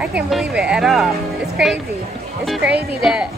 I can't believe it at all. It's crazy. It's crazy that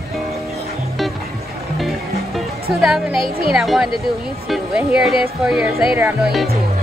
2018 I wanted to do YouTube and here it is four years later I'm doing YouTube.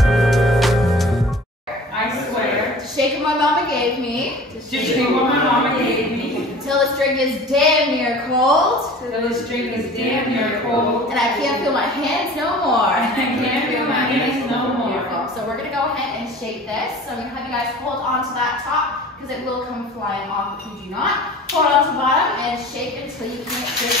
Just do what my mama gave me. Till the string is damn near cold. Till the string is damn near cold. And I can't feel my hands no more. I can't feel my hands no more. Beautiful. So we're gonna go ahead and shape this. So I'm gonna have you guys hold on to that top because it will come flying off if you do not. Hold on to the bottom and shake until you can't shake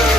anymore.